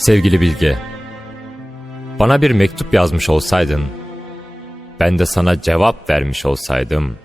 Sevgili Bilge, bana bir mektup yazmış olsaydın, ben de sana cevap vermiş olsaydım,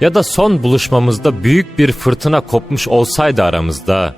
ya da son buluşmamızda büyük bir fırtına kopmuş olsaydı aramızda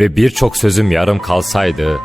ve birçok sözüm yarım kalsaydı,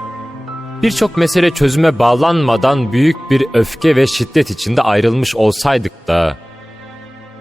birçok mesele çözüme bağlanmadan büyük bir öfke ve şiddet içinde ayrılmış olsaydık da,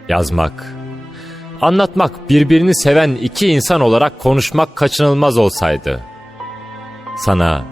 yazmak, anlatmak, birbirini seven iki insan olarak konuşmak kaçınılmaz olsaydı, sana,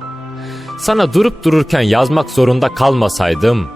sana durup dururken yazmak zorunda kalmasaydım,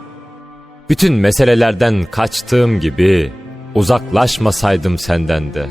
bütün meselelerden kaçtığım gibi uzaklaşmasaydım senden de.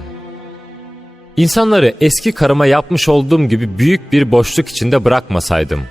İnsanları eski karıma yapmış olduğum gibi büyük bir boşluk içinde bırakmasaydım.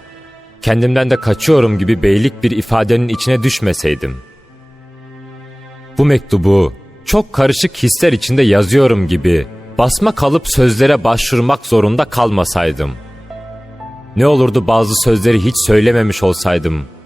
Kendimden de kaçıyorum gibi beylik bir ifadenin içine düşmeseydim. Bu mektubu çok karışık hisler içinde yazıyorum gibi basma kalıp sözlere başvurmak zorunda kalmasaydım. Ne olurdu bazı sözleri hiç söylememiş olsaydım.''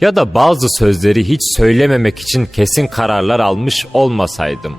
ya da bazı sözleri hiç söylememek için kesin kararlar almış olmasaydım.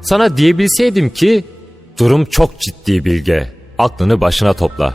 Sana diyebilseydim ki durum çok ciddi bilge. Aklını başına topla.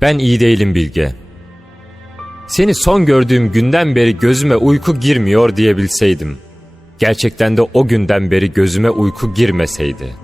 Ben iyi değilim Bilge. Seni son gördüğüm günden beri gözüme uyku girmiyor diyebilseydim.'' Gerçekten de o günden beri gözüme uyku girmeseydi.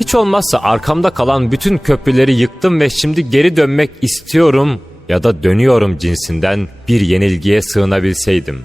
Hiç olmazsa arkamda kalan bütün köprüleri yıktım ve şimdi geri dönmek istiyorum ya da dönüyorum cinsinden bir yenilgiye sığınabilseydim.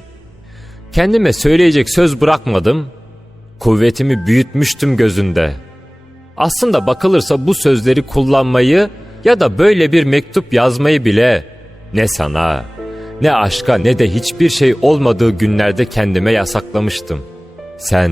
Kendime söyleyecek söz bırakmadım, kuvvetimi büyütmüştüm gözünde. Aslında bakılırsa bu sözleri kullanmayı ya da böyle bir mektup yazmayı bile ne sana, ne aşka ne de hiçbir şey olmadığı günlerde kendime yasaklamıştım.'' Sen,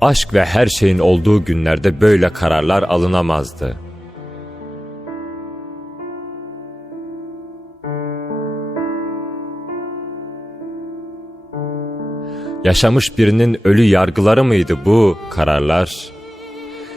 aşk ve her şeyin olduğu günlerde böyle kararlar alınamazdı. Yaşamış birinin ölü yargıları mıydı bu kararlar?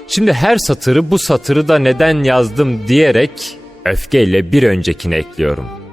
Şimdi her satırı bu satırı da neden yazdım diyerek öfkeyle bir öncekini ekliyorum.''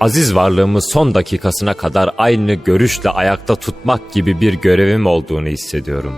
Aziz varlığımı son dakikasına kadar aynı görüşle ayakta tutmak gibi bir görevim olduğunu hissediyorum.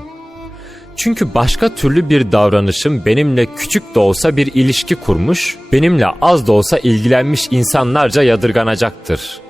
Çünkü başka türlü bir davranışım benimle küçük de olsa bir ilişki kurmuş, benimle az da olsa ilgilenmiş insanlarca yadırganacaktır.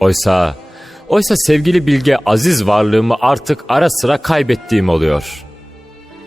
Oysa, oysa sevgili bilge aziz varlığımı artık ara sıra kaybettiğim oluyor.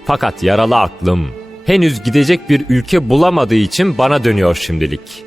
Fakat yaralı aklım henüz gidecek bir ülke bulamadığı için bana dönüyor şimdilik.''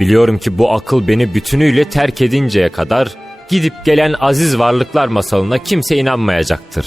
Biliyorum ki bu akıl beni bütünüyle terk edinceye kadar gidip gelen aziz varlıklar masalına kimse inanmayacaktır.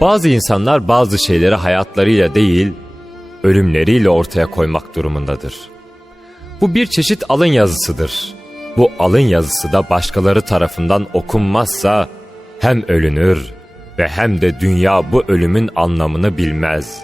Bazı insanlar bazı şeyleri hayatlarıyla değil, ölümleriyle ortaya koymak durumundadır. Bu bir çeşit alın yazısıdır. Bu alın yazısı da başkaları tarafından okunmazsa hem ölünür ve hem de dünya bu ölümün anlamını bilmez.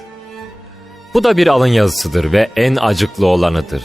Bu da bir alın yazısıdır ve en acıklı olanıdır.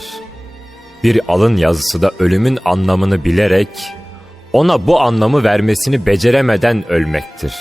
Bir alın yazısı da ölümün anlamını bilerek ona bu anlamı vermesini beceremeden ölmektir.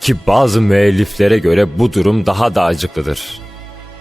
Ki bazı müelliflere göre bu durum daha da acıklıdır.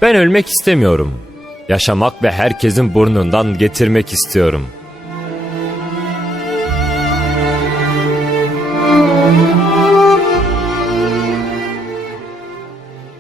Ben ölmek istemiyorum. Yaşamak ve herkesin burnundan getirmek istiyorum.''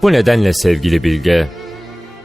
Bu nedenle sevgili Bilge,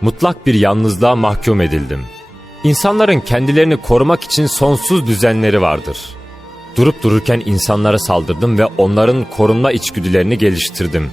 mutlak bir yalnızlığa mahkum edildim. İnsanların kendilerini korumak için sonsuz düzenleri vardır. Durup dururken insanlara saldırdım ve onların korunma içgüdülerini geliştirdim.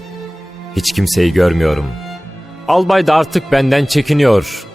Hiç kimseyi görmüyorum. Albay da artık benden çekiniyor.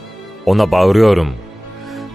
Ona bağırıyorum.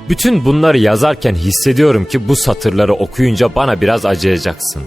Bütün bunları yazarken hissediyorum ki bu satırları okuyunca bana biraz acıyacaksın.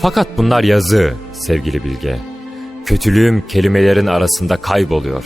Fakat bunlar yazı sevgili Bilge.'' Kötülüğüm kelimelerin arasında kayboluyor.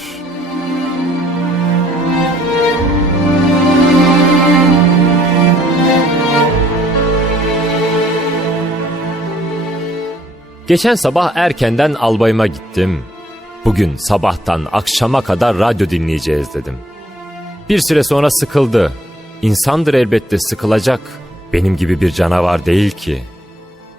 Geçen sabah erkenden albayıma gittim. Bugün sabahtan akşama kadar radyo dinleyeceğiz dedim. Bir süre sonra sıkıldı. İnsandır elbette sıkılacak. Benim gibi bir canavar değil ki.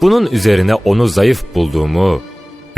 Bunun üzerine onu zayıf bulduğumu,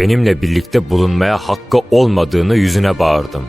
benimle birlikte bulunmaya hakkı olmadığını yüzüne bağırdım.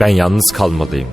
Ben yalnız kalmalıyım.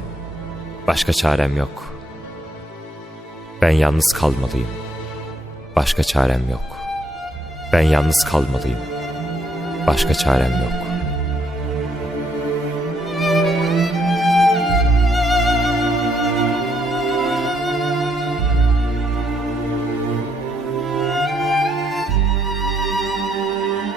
Başka çarem yok. Ben yalnız kalmalıyım. Başka çarem yok. Ben yalnız kalmalıyım. Başka çarem yok.